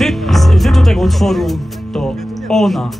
Ty, tytuł tego utworu to Ona.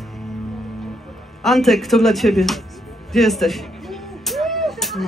Antek, to dla ciebie. Gdzie jesteś? No,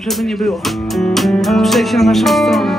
żeby nie było. Przejdź na naszą stronę.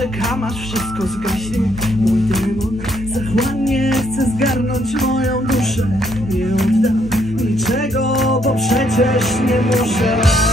Czekam aż wszystko zgaśnie Mój demon zachłannie chce zgarnąć moją duszę. Nie oddam niczego, bo przecież nie muszę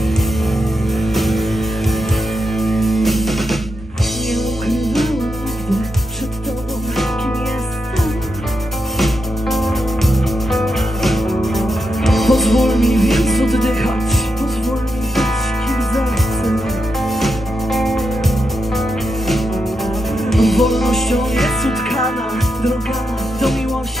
Wolnością jest utkana droga do miłości.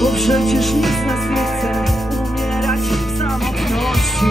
Bo przecież z nas nie chce umierać w samotności.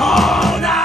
Ona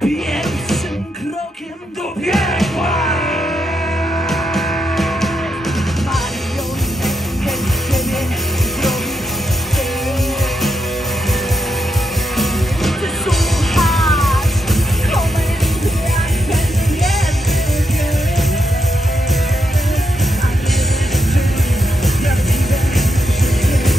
pierwszym krokiem do piekła